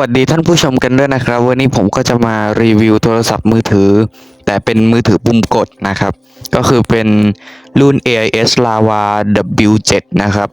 วัสดีท่านผู้ชมกันด้วยนะครับ วันนี้ผมก็จะมารีวิวโทรศัพท์มือถือ แต่เป็นมือถือปุ่มกดนะครับ ก็คือเป็นรุ่น AIS Lava W7 นะครับ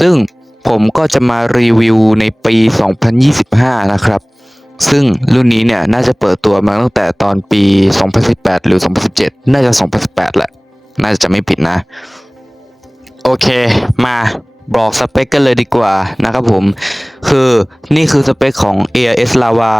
ซึ่งผมก็จะมารีวิวในปี 2025 นะครับ ซึ่งรุ่นนี้เนี่ยน่าจะเปิดตัวมาตั้งแต่ตอนปี 2018 หรือ 2017 น่าจะ 2018 แหละ น่าจะไม่ผิดนะ โอเคมา บอกสเปคกันเลยดีกว่านะครับผม คือนี่คือสเปคของ AIS Lava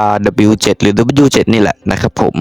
W7 หรือ W7 นี่แหละนะครับผม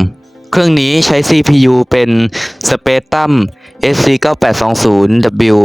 เครื่องนี้ใช้ CPU เป็น Spectrum SC9820W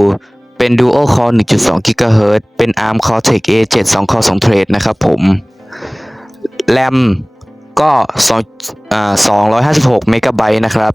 เป็น Dual Core 1.2 GHz เป็น ARM Cortex A7 2 Core 2 Thread นะครับผม RAM ก็2อ่า256เมกะไบต์นะครับ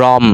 ROM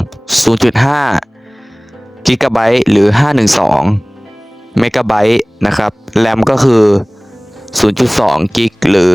0.5กิกะไบต์หรือ 512 เมกะไบต์นะครับแรมก็คือ 0.2 กิกหรือ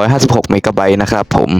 256 เมกะไบต์นะครับผม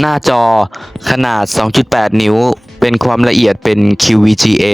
หน้าจอขนาด 2.8 นิ้ว เป็นความละเอียดเป็น QVGA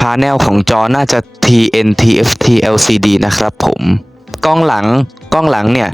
พา n เนลของจอน่าจะ TNTFT LCD นะครับผม กล้องหลัง กล้องหลังเนี่ย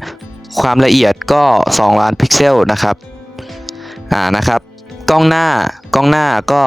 ความละเอียดก็ 2 ล้านพิกเซลนะครับ อ่า นะครับ กล้องหน้า กล้องหน้าก็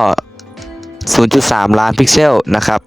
0.3 ล้านพิกเซลนะครับ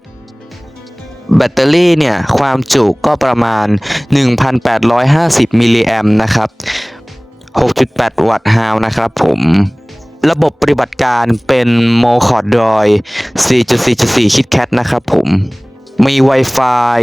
แบตเตอรี่เนี่ย ความจุก็ประมาณ 1,850 มิลลิแอมนะครับ 6.8 วัตต์ฮาวนะครับผมระบบปฏิบัติการเป็น m o c o d Droid 4.4.4 KitKat นะครับผม มี Wi-Fi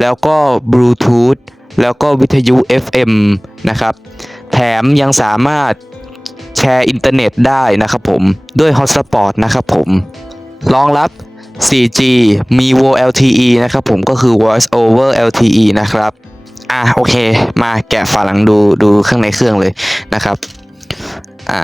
แล้วก็ Bluetooth แล้วก็วิทยุ FM นะครับ แถมยังสามารถแชร์อินเทอร์เน็ตได้นะครับผม ด้วย Hotspot นะครับผม รองรับ 4G มี VoLTE นะครับผมก็คือ Voice over LTE นะครับ อะโอเค มาแกะฝาหลังดูดูข้างในเครื่องเลยนะครับ อ่า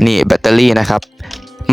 นนี้แบตเตอรี่นะครับ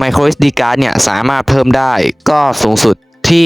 micro SD card เนี่ยสามารถเพิ่มได้ก็สูงสุดที่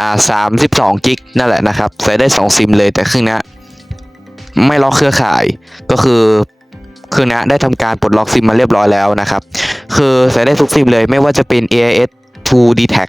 อ่า32กิกนั่นแหละนะครับ ใส่ได้ 2 ซิมเลยแต่เครื่องนี้ไม่ล็อกเครือข่ายก็คือเครื่องนี้ได้ทำการปลดล็อกซิมมาเรียบร้อยแล้วนะครับ คือใส่ได้ทุกซิมเลยไม่ว่าจะเป็น AIS 2 d t a c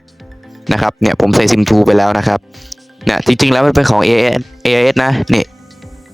นะครับเนี่ยผมใส่ซิม2ไปแล้วนะครับเนี่ยจริงๆแล้วมันเป็นของ a s a s นะนี่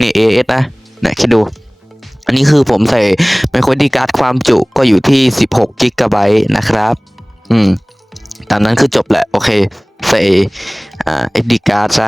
นี่ a s นะเนี่ยคิดดู อันนี้คือผมใส่ไมโครดีการ์ดความจุก็อยู่ที่ 16กิกะไบต์นะครับ อืมตามนั้นคือจบแหละ โอเค ใส่อ่า SD card ซะ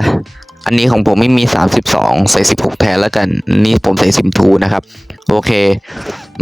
อันนี้ของผมไม่มี 32 ใส่ 16 แทนแล้วกันอันนี้ผมใส่ซิมทูนะครับ โอเค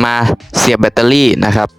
มาเสียบแบตเตอรี่นะครับ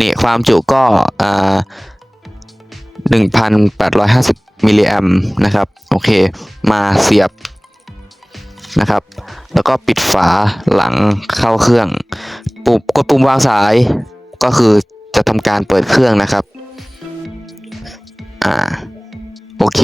นี่ความจุก็อ่า 1,850มิลลิแอมนะครับโอเค มาเสียบนะครับ แล้วก็ปิดฝาหลังเข้าเครื่อง ปุ่มกดปุ่มวางสายก็คือจะทำการเปิดเครื่องนะครับ อ่า โอเค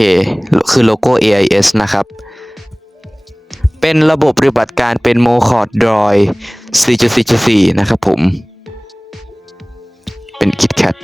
คือโลโก้ AIS นะครับ เป็นระบบปฏิบัติการเป็น m o c o d Droid 4.4.4 นะครับผม เป็น KitKat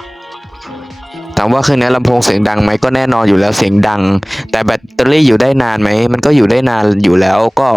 ถามว่าเครื่องนี้ลำโพงเสียงดังไหมก็แน่นอนอยู่แล้วเสียงดัง แต่แบตเตอรี่อยู่ได้นานไหมมันก็อยู่ได้นานอยู่แล้วก็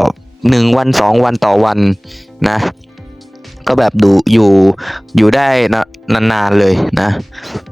หนึ่งวันสองวันต่อวันนะ ก็แบบดูอยู่อยู่ได้นะนานๆเลยนะ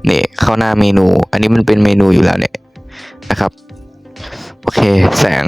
นี่เข้าหน้าเมนู อันนี้มันเป็นเมนูอยู่แล้วเนี่ยนะครับโอเคแสง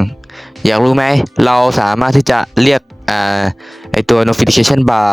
อยากรู้ไหม เราสามารถที่จะเรียกอ่าไอตัว notification bar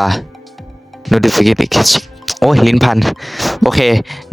notification โอ้ยลิ้นพัน โอเค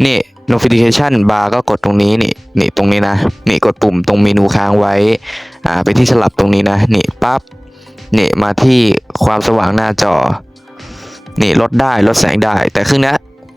นี่ notification bar ก็กดตรงนี้นี่นี่ตรงนี้นะนี่กดปุ่มตรงเมนูค้างไว้อ่าไปที่สลับตรงนี้นะนี่ปั๊บนี่มาที่ความสว่างหน้าจอ นี่ลดได้ลดแสงได้ แต่เครื่องนี้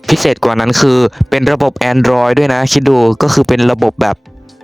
พิเศษกว่านั้นคือเป็นระบบ Android ด้วยนะ คิดดูก็คือเป็นระบบแบบ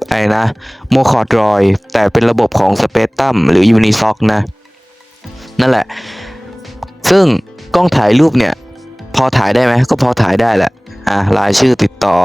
ไอ้นะโมคอ d r o i แต่เป็นระบบของ Spectrum หรือ Unisoc นะ นั่นแหละ ซึ่งกล้องถ่ายรูปเนี่ย พอถ่ายได้ไหมก็พอถ่ายได้แหละ อะรายชื่อติดต่อ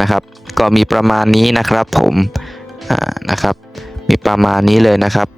นะครับ ก็มีประมาณนี้นะครับผมอ่านะครับมีประมาณนี้เลยนะครับ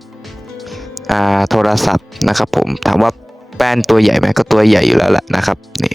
อ่าโทรศัพท์นะครับ ผมถามว่าแป้นตัวใหญ่ไหมก็ตัวใหญ่อยู่แล้วแหละนะครับนี่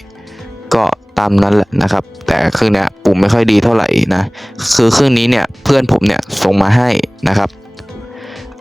ก็ตามนั้นแหละนะครับ แต่เครื่องเนี้ยปุ่มไม่ค่อยดีเท่าไหร่นะคือเครื่องนี้เนี่ยเพื่อนผมเนี่ยส่งมาให้นะครับ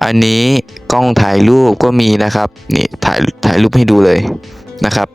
อันนี้กล้องถ่ายรูปก็มีนะครับนี่ถ่ายถ่ายรูปให้ดูเลยนะครับ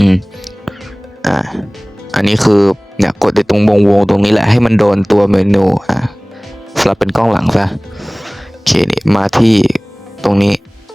อืม อ่าอันนี้คือเนี่ยกดในตรงวงวงตรงนี้แหละให้มันโดนตัวเมนูอ่าสลับเป็นกล้องหลังซะโอเคนี่มาที่ตรงนี้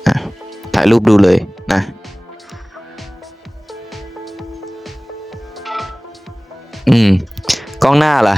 อะถ่ายรูปดูเลยนะอืมกล้องหน้าล่ะ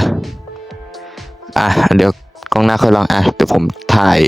อะเดี๋ยวกล้องหน้าค่อยลองอะเดี๋ยวผมถ่าย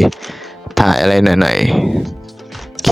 ถ่ายอะไรหน่อยๆโอเค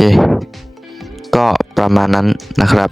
ก็ประมาณนั้นนะครับ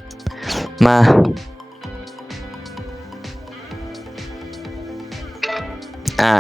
มา อ่า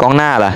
กล้องหน้าล่ะ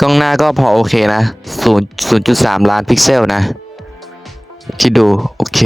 กล้องหน้าก็พอโอเคนะศูนย์ศูนย์จุดสามล้านพิกเซลนะคิดดู โอเค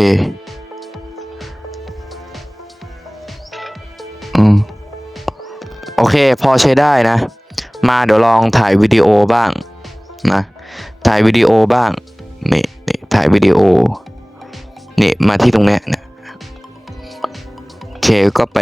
อืม โอเค พอใช้ได้นะ มาเดี๋ยวลองถ่ายวิดีโอบ้างนะ ถ่ายวิดีโอบ้าง นี่นี่ถ่ายวิดีโอ นี่ มาที่ตรงเนี้ยนะโอเค ก็ไป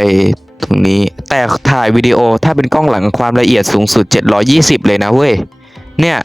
ตรงนี้แต่ถ่ายวิดีโอถ้าเป็นกล้องหลังความละเอียดสูงสุด 720 เลยนะเว้ย เนี่ย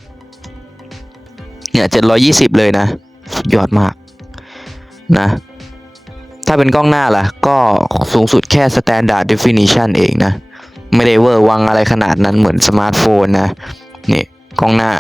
เนี่ย 720 เลยนะ สุดยอดมากนะ ถ้าเป็นกล้องหน้าล่ะ ก็สูงสุดแค่ standard definition เองนะ ไม่ได้เวอร์วังอะไรขนาดนั้นเหมือนสมาร์ทโฟนนะ นี่กล้องหน้า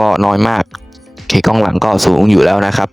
ก็น้อยมากเคกล้องหลังก็สูงอยู่แล้วนะครับ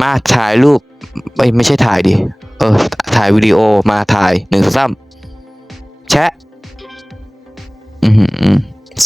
มาถ่ายรูปไม่ไม่ใช่ถ่ายดิ เออ ถ่ายวิดีโอมาถ่ายหนึ่งสองสามแชะ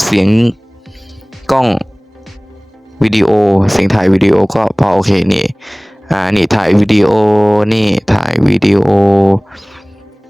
เสียงกล้องวิดีโอ เสียงถ่ายวิดีโอก็พอโอเคนี่อ่านี่ถ่ายวิดีโอนี่ถ่ายวิดีโอ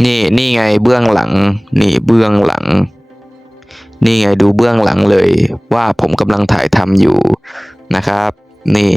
นี่นี่ไงเบื้องหลัง นี่เบื้องหลัง นี่ไงดูเบื้องหลังเลย ว่าผมกำลังถ่ายทำอยู่นะครับ นี่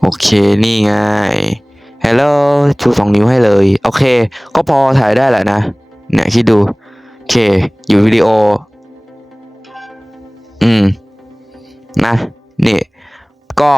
โอเคนี่ไง ฮลโหลชูสองนิ้วให้เลย โอเค ก็พอถ่ายได้แหละนะ เนี่ย คิดดู โอเค อยู่วิดีโอ อืม นะ นี่ ก็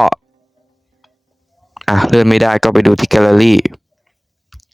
อะ เลื่อนไม่ได้ก็ไปดูที่แกลเลอรี่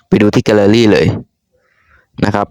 ไปดูที่แกลเลอรี่เลย นะครับ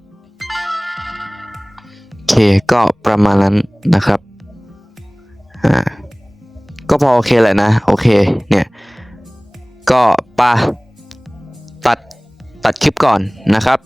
โอเค ก็ประมาณนั้นนะครับ อ่า ก็พอโอเคแหละนะ โอเค เนี่ย ก็ปาตัด ตัดคลิปก่อนนะครับ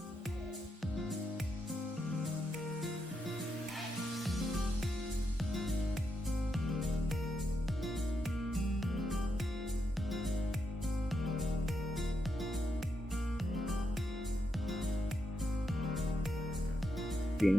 เสียง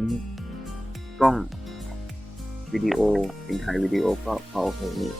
กล้องวิดีโอเสียงถ่ายวิดีโอก็พอโอเคนี่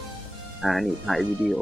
อ่านี่ถ่ายวิดีโอ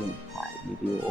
นี่ถ่ายวิดีโอ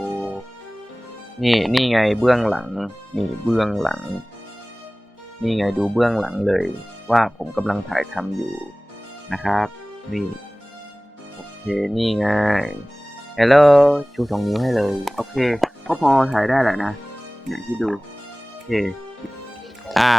นี่นี่ไงเบื้องหลัง นี่เบื้องหลัง นี่ไงดูเบื้องหลังเลย ว่าผมกำลังถ่ายทำอยู่นะครับ นี่โอเคนี่ไงฮัลโหลชูสองนิ้วให้เลย โอเค ก็พอถ่ายได้แหละนะอย่างที่ดูโอเคอ่า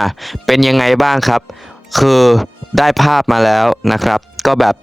เป็นยังไงบ้างครับ คือได้ภาพมาแล้วนะครับ ก็แบบ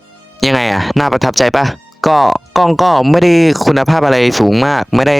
ยังไงอะน่าประทับใจปะก็กล้องก็ไม่ได้คุณภาพอะไรสูงมาก ไม่ได้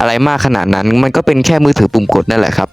อะไรมากขนาดนั้น มันก็เป็นแค่มือถือปุ่มกดนั่นแหละครับ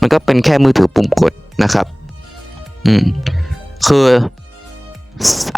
มันก็เป็นแค่มือถือปุ่มกดนะครับ อืม คือ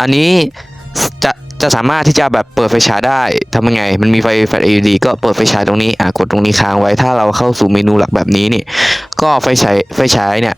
อันนี้จะจะสามารถที่จะแบบเปิดไฟฉายได้ทำยังไง มันมีไฟแฟลช LED ก็เปิดไฟฉายตรงนี้อ่ากดตรงนี้ค้างไว้ถ้าเราเข้าสู่เมนูหลักแบบนี้นี่ ก็ไฟฉายไฟฉายเนี่ย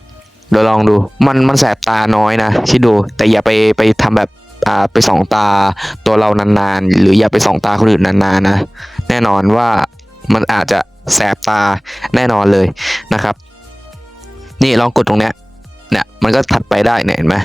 เดี๋ยวลองดู มันมันแสบตาน้อยนะคิดดู แต่อย่าไปไปทำแบบอ่าไปส่องตาตัวเรานานๆ หรืออย่าไปส่องตาคนอื่นนานๆนะแน่นอนว่า มันอาจจะแสบตาแน่นอนเลยนะครับ นี่ลองกดตรงเนี้ยเนี่ยมันก็ถัดไปได้เนี่ยเห็นไหม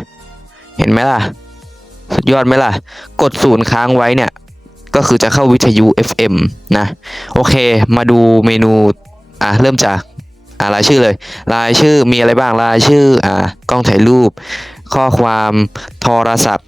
เห็นไหมล่ะ สุดยอดไหมล่ะ กดศูนย์ค้างไว้เนี่ย ก็คือจะเข้าวิทยุ FM นะ โอเค มาดูเมนูอะเริ่มจากอ่ารายชื่อเลย รายชื่อมีอะไรบ้างรายชื่ออ่ากล้องถ่ายรูป ข้อความโทรศัพท์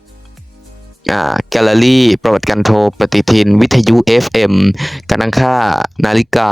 แกลเลอรี่ ประวัติการโทร ปฏิทิน วิทยุ FM การตั้งค่า นาฬิกา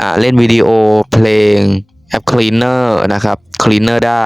อ่าเล่นวิดีโอ เพลง แอป Cleaner นะครับ Cleaner ได้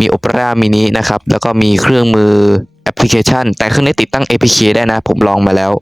มี Opera Mini นะครับ แล้วก็มีเครื่องมือแอปพลิเคชัน แต่เครื่องนี้ติดตั้ง APK ได้นะ ผมลองมาแล้ว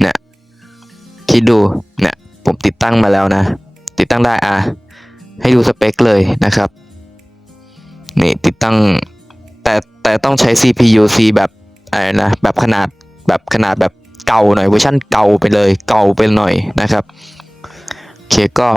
เนี่ยคิดดูเนี่ยผมติดตั้งมาแล้วนะ ติดตั้งได้อะให้ดูสเปคเลยนะครับนี่ติดตั้งแต่ แต่ต้องใช้ CPU C แบบอะไรนะแบบขนาดแบบขนาดแบบเก่าหน่อยเวอร์ชันเก่าไปเลยเก่าไปหน่อยนะครับโอเคก็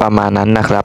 ประมาณนั้นนะครับ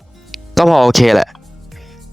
ก็พอโอเคแหละ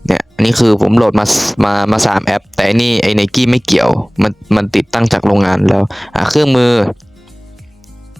เนี่ยอันนี้คือผมโหลดมามามาสามแอป แต่อันนี่ไอ้ไนกี้ไม่เกี่ยวมันมันติดตั้งจากโรงงานแล้วเครื่องมือ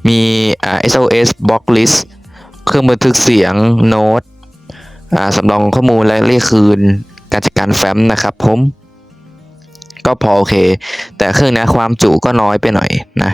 มีอ่า SOS Box List เครื่องบันทึกเสียงโน้ตอ่าสำรองข้อมูลและเรียกคืนการจัดการแฟ้มนะครับผม ก็พอโอเค แต่เครื่องนี้ความจุก็น้อยไปหน่อยนะ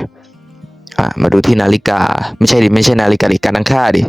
อ่ามาดูที่นาฬิกา ไม่ใช่ดิไม่ใช่นาฬิกาดิการตั้งค่าดิ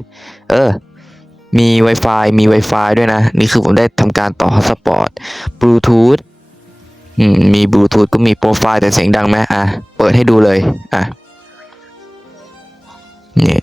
เออ มี Wi-Fi มี Wi-Fi ด้วยนะ นี่คือผมได้ทำการต่อ Hotspot Bluetooth อืมมี Bluetooth ก็มีโปรไฟล์แต่เสียงดังไหมอะ เปิดให้ดูเลย อะ นี่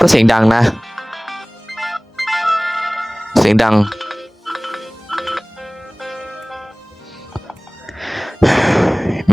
ก็เสียงดังนะ สียงดัง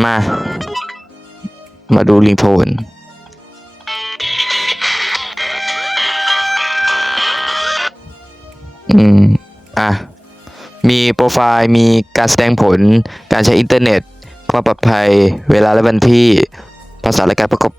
มา มาดูลิงโทนอืม อะ มีโปรไฟล์ มีการแสดงผล การใช้อินเทอร์เน็ต ความปลอดภัย เวลาและวันที่ ภาษาและการประกอบ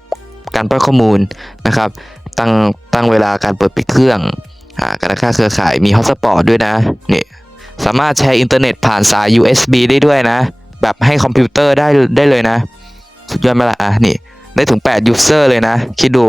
การป้อนข้อมูลนะครับ ตั้งตั้งเวลาการเปิดปิดเครื่อง อ่าการค่าเครือข่ายมีฮอตสปอตด้วยนะนี่สามารถแชร์อินเทอร์เน็ตผ่านสาย USB ได้ด้วยนะ แบบให้คอมพิวเตอร์ได้ได้เลยนะ สุดยอดไหมล่ะอะนี่ ได้ถึง 8 user เลยนะ คิดดู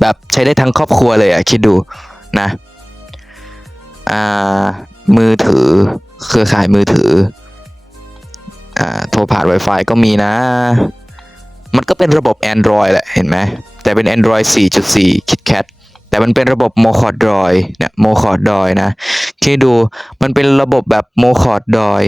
แบบใช้ได้ทั้งครอบครัวเลยอะ คิดดูนะอ่ามือถือ เครือข่ายมือถืออ่าโทรผ่าน Wi-Fi ก็มีนะ มันก็เป็นระบบ Android แหละ เห็นไหม แต่เป็น Android 4.4 KitKat แต่มันเป็นระบบ m o c o d d r o i เนี่ย m o c o d d r o i นะคิดดูมันเป็นระบบแบบ m o c o d d r o i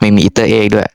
ไม่มีอีเตอร์เอกด้วย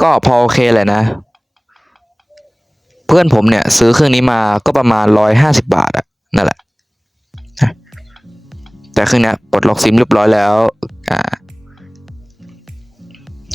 ก็พอโอเคแหละนะ เพื่อนผมเนี่ย ซื้อเครื่องนี้มาก็ประมาณร้อยห้าสิบาทอะนั่นแหละแต่เครื่องนี้ปลดล็อกซิมเรียบร้อยแล้วอ่า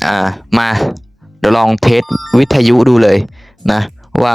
อ่ามาเดี๋ยวลองเทสวิทยุดูเลยนะ ว่า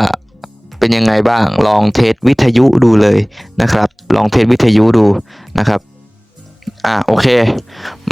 เป็นยังไงบ้าง ลองเทสวิทยุดูเลยนะครับ ลองเทสวิทยุดูนะครับ อ่าโอเค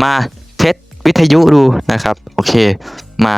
มาเทสวิทยุดูนะครับ โอเค มา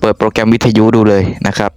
เปิดโปรแกรมวิทยุดูเลยนะครับ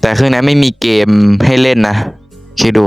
แต่เครื่องนี้ไม่มีเกมให้เล่นนะคิดดู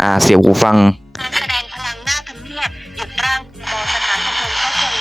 อ่าเสียบหูฟังการแสดงพลังหน้าทำเนียบหยุดร่างโดสถานบันเทิงเข้าชม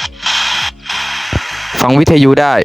ฟังวิทยุได้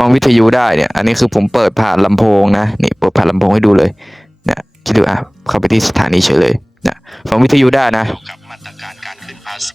ฟังวิทยุได้เนี่ย อันนี้คือผมเปิดผ่านลำโพงนะนี่เปิดผ่านลำโพงให้ดูเลยเนี่ยคิดดูอะเข้าไปที่สถานีเฉยเลยนะฟังวิทยุได้นะกับมาตรการการขึ้นภาษี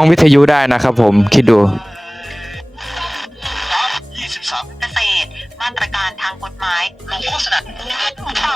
ฟังวิทยุได้นะครับผมคิดดู เกษตร มาตรการทางกฎหมายลงโฆษณาผู้เช่า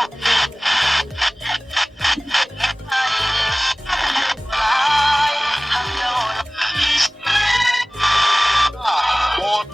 โอน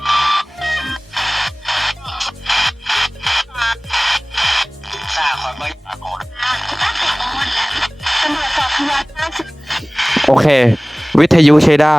ซ่าคอยไม่ปรากฏตำรวจสอบพยาน โอเค วิทยุใช้ได้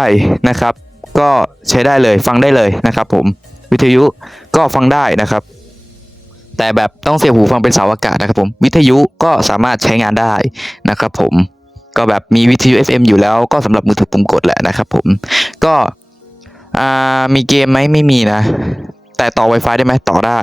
นะครับ ก็ใช้ได้เลยฟังได้เลยนะครับ ผมวิทยุก็ฟังได้นะครับ แต่แบบต้องเสียบหูฟังเป็นเสาอากาศนะครับ ผมวิทยุก็สามารถใช้งานได้นะครับ ผมก็แบบมีวิทยุ FM อยู่แล้วก็สำหรับมือถือปุ่มกดแหละนะครับ ผมก็มีเกมไหมไม่มีนะ แต่ต่อ Wi-Fi ได้ไหมต่อได้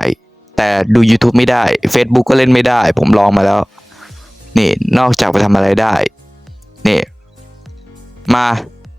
แต่ดู YouTube ไม่ได้ Facebook ก็เล่นไม่ได้ ผมลองมาแล้ว นี่นอกจากไปทำอะไรได้ นี่ มา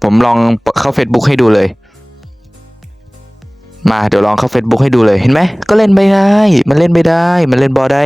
ผมลองเข้า Facebook ให้ดูเลย มาเดี๋ยวลองเข้า Facebook ให้ดูเลยเห็นไหมก็เล่นไม่ได้ มันเล่นไม่ได้ มันเล่นบอได้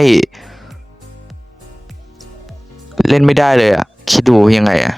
เล่นไม่ได้เลยอะคิดดูยังไงอะ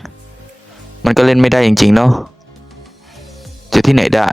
มันก็เล่นไม่ได้จริงๆเนาะจะที่ไหนได้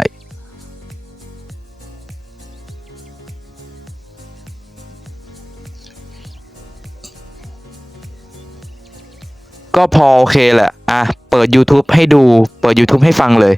ก็พอโอเคแหละ อะ เปิด YouTube ให้ดู เปิด YouTube ให้ฟังเลย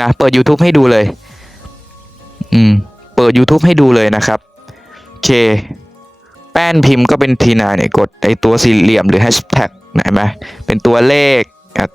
นะ เปิด YouTube ให้ดูเลย อืม เปิด YouTube ให้ดูเลยนะครับ โอเค แป้นพิมพ์ก็เป็นทีนาเนี่ยกดไอตัวสี่เหลี่ยมหรือแฮชแท็กไหนไหมเป็นตัวเลข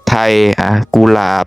ไทย อะ กุหลาบ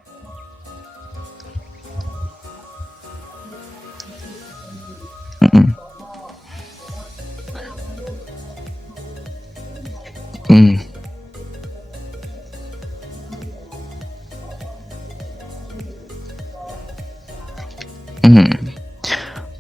อืม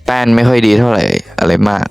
แป้นไม่ค่อยดีเท่าไหร่ อะไรมาก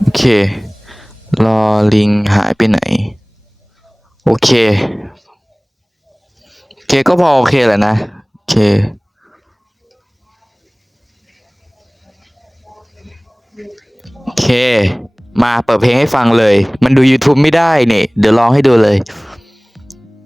โอเค รอลิงหายไปไหน โอเคโอเคก็พอโอเคแหละนะ โอเค โอเค มาเปิดเพลงให้ฟังเลย มันดู YouTube ไม่ได้เนี่ยเดี๋ยวลองให้ดูเลย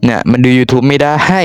เนี่ย มันดู YouTube ไม่ได้ให้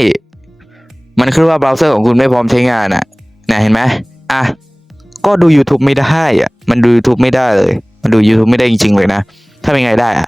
มันขึ้นว่าเบราว์เซอร์ของคุณไม่พร้อมใช้งานอะเนี่ยเห็นไหมอะ ก็ดู YouTube ไม่ได้อะ มันดู YouTube ไม่ได้เลย มันดู YouTube ไม่ได้จริงๆเลยนะ ถ้าเป็นไงได้อะ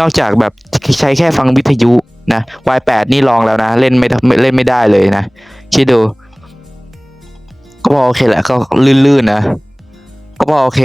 นอกจากแบบใช้แค่ฟังวิทยุนะ Y8 นี่ลองแล้วนะ เล่นไม่เล่นไม่ได้เลยนะ คิดดู ก็พอโอเคแหละก็ลื่นๆนะ ก็พอโอเค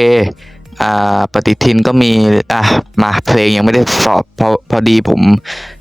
อ่า ปฏิทินก็มี อะ มาเพลงยังไม่ได้สอบพอพอดีผม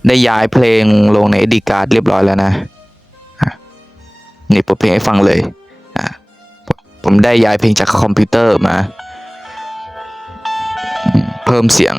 ได้ย้ายเพลงลงใน SD card เรียบร้อยแล้วนะนี่เปิดเพลงให้ฟังเลย อะผมได้ย้ายเพลงจากคอมพิวเตอร์มา เพิ่มเสียง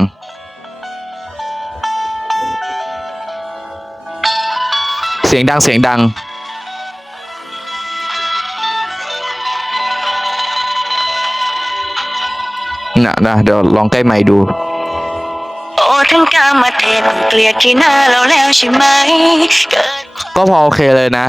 เสียงดังเสียงดัง นะนะเดี๋ยวลองใกล้ไมค์ดู โอ้ทั้งกรรมเทพเกลียดที่หน้าเราแล้วใช่ไหมเกิดก็พอโอเคเลยนะ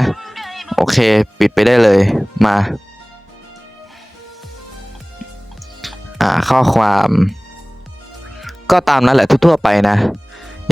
โอเค ปิดไปได้เลยมา อ่า ข้อความ ก็ตามนั้นแหละทั่วๆไปนะ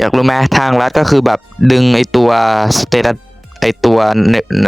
อยากรู้ไหมทางรัฐก็คือแบบดึงไอตัว status ไอตัว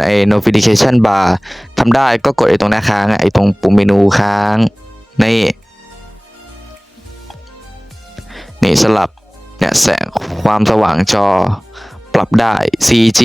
ไอ notification bar ทำได้ก็กดไอตรงหน้าค้างไอตรงปุ่มเมนูค้างนี่นี่สลับเนี่ยแสงความสว่างจอปรับได้ 4G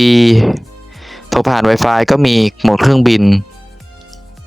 โทรผ่าน Wi-Fi ก็มีโหมดเครื่องบิน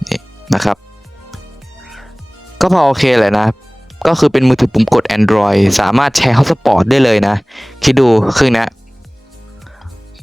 นี่นะครับ ก็พอโอเคเลยนะ ก็คือเป็นมือถือปุ่มกด Android สามารถแชร์ Hotspot ได้เลยนะ คิดดูครื่งนี้ย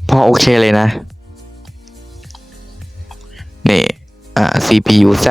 พอโอเคเลยนะ นี่ อ่า CPU Z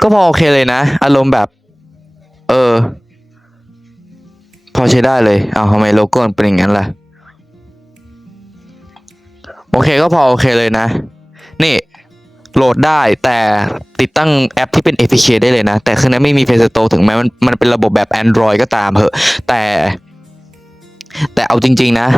ก็พอโอเคเลยนะ อารมณ์แบบ ออ พอใช้ได้เลย เอาทำไมโลโก้เป็นอย่างนั้นล่ะ โอเคก็พอโอเคเลยนะ นี่โหลดได้แต่ติดตั้งแอปที่เป็น APK ได้เลยนะ แต่เครื่องนั้นไม่มี Play Store ถึงแม้มันมันเป็นระบบแบบ Android ก็ตามเหอะ แต่ แต่เอาจริง ๆ นะ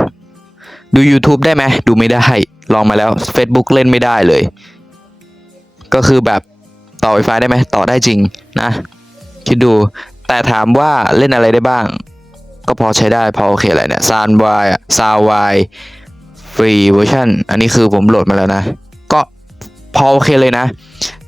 ดู YouTube ได้ไหมดูไม่ได้ ลองมาแล้ว Facebook เล่นไม่ได้เลย ก็คือแบบต่อ Wi-Fi ได้ไหมต่อได้จริงนะ คิดดู แต่ถามว่าเล่นอะไรได้บ้าง ก็พอใช้ได้พอโอเคแหละเนี่ย Soundway อะ Soundway Free Version อันนี้คือผมโหลดมาแล้วนะ ก็พอโอเคเลยนะ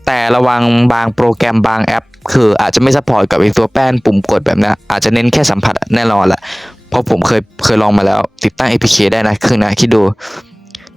แต่ระวังบางโปรแกรมบางแอป คืออาจจะไม่ซัพพอร์ตกับไอตัวแป้นปุ่มกดแบบนี้อาจจะเน้นแค่สัมผัสแน่นอนแหละเพราะผมเคยเคยลองมาแล้ว ติดตั้ง APK ได้นะเครื่องนะคิดดู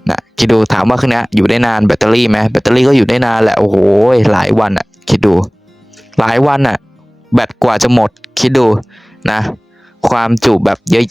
นะคิดดูถามว่าเครื่องนี้อยู่ได้นานแบตเตอรี่ไหมแบตเตอรี่ก็อยู่ได้นานแหละโอ้โหหลายวันอะคิดดู หลายวันอะ แบตกว่าจะหมดคิดดูนะ ความจุแบบเยอะ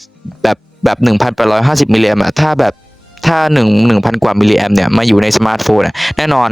แบบแบบหนึ่งพันแปดร้อยห้าสิบมิลลิแอมอะถ้าแบบถ้าหนึ่งหนึ่งพันกว่ามิลลิแอมเนี่ยมาอยู่ในสมาร์ทโฟนอะแน่นอน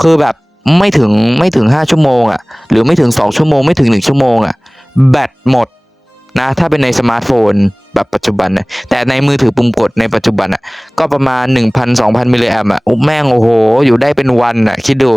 คือแบบไม่ถึงไม่ถึงห้าชั่วโมงอะหรือไม่ถึงสองชั่วโมง ไม่ถึงหนึ่งชั่วโมงอะแบตหมดนะถ้าเป็นในสมาร์ทโฟนแบบปัจจุบันนะแต่ในมือถือปุ่มกดในปัจจุบันอะก็ประมาณ 1,000 2,000มิลลิแอมอะอุ๊ยแม่งโอ้โห อยู่ได้เป็นวันอะคิดดู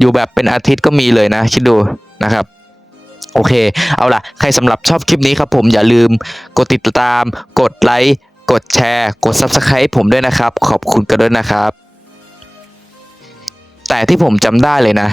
อยู่แบบเป็นอาทิตย์ก็มีเลยนะ คิดดูนะครับ โอเค เอาล่ะ ใครสำหรับชอบคลิปนี้ครับผมอย่าลืมกดติดตาม กดไลค์กดแชร์ กด Subscribe ผมด้วยนะครับ ขอบคุณกันด้วยนะครับ แต่ที่ผมจำได้เลยนะ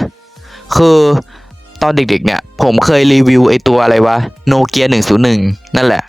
คือตอนเด็กๆเนี่ย ผมเคยรีวิวไอตัวอะไรวะโนเกียหนึ่งศูนย์หนึ่งนั่นแหละ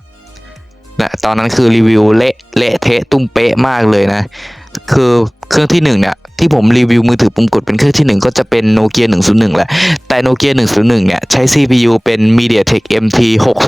นะตอนนั้นคือรีวิวเละเละเทะตุ้มเป๊ะมากเลยนะ คือเครื่องที่หนึ่งเนี่ยที่ผมรีวิวมือถือปุ่มกดเป็นเครื่องที่หนึ่งก็จะเป็นโนเกีย101 แหละ แต่โนเกีย101 เนี่ย ใช้ CPU เป็น MediaTek MT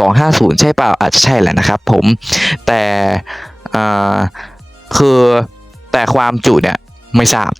6250 ใช่เปล่าอาจจะใช่แหละนะครับผม แต่คือแต่ความจุเนี่ย ไม่ทราบ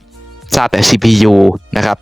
ทราบแต่ CPU นะครับ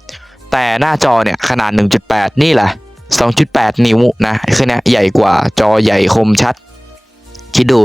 แต่หน้าจอเนี่ย ขนาด 1.8 นี่แหละ 2.8 นิ้วนะคือเนี่ยใหญ่กว่าจอใหญ่คมชัด คิดดู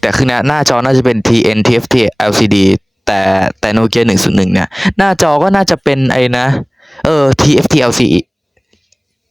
แต่คือเนี่ยหน้าจอน่าจะเป็น TN TFT LCD แต่แต่โนเกีย101เนี่ย หน้าจอก็น่าจะเป็นไอ้นะ เออ TFT LCD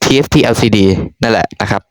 TFT LCD นั่นแหละนะครับ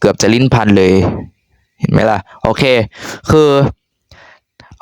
เกือบจะลิ้นพันเลย เห็นไหมล่ะ โอเค คือ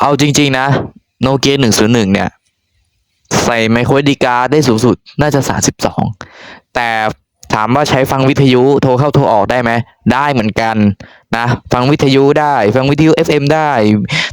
เอาจริง ๆ นะโนเกีย101เนี่ย ใส่ไมโครดีการ์ได้สูงสุดน่าจะ32แต่ ถามว่าใช้ฟังวิทยุโทรเข้าโทรออกได้ไหมได้เหมือนกันนะฟังวิทยุได้ ฟังวิทยุ FM ได้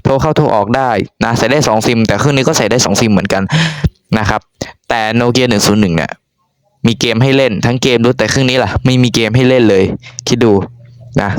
โทรเข้าโทรออกได้นะใส่ได้2ซิม แต่เครื่องนี้ก็ใส่ได้2ซิมเหมือนกันนะครับ แต่โนเกีย101เนี่ยมีเกมให้เล่นทั้งเกมด้วยแต่เครื่องนี้ล่ะ ไม่มีเกมให้เล่นเลย คิดดูนะ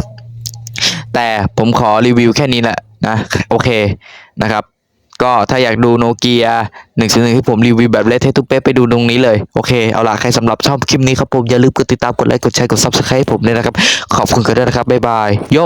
แต่ผมขอรีวิวแค่นี้แหละนะโอเคนะครับ ก็ถ้าอยากดูโนเกียหนึ่งศูนหนึ่งที่ผมรีวิวแบบเละเทะทุกเป๊ะไปดูตรงนี้เลย โอเค เอาล่ะ ใครสำหรับชอบคลิปนี้ครับผม อย่าลืมกดติดตามกดไลค์กดแชร์กดซับสไครต์ให้ผมเลยนะครับ ขอบคุณกันด้วยนะครับ บ๊ายบาย โย